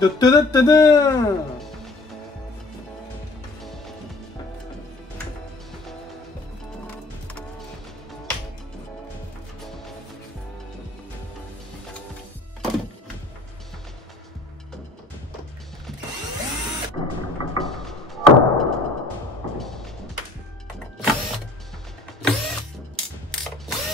噔噔噔噔噔。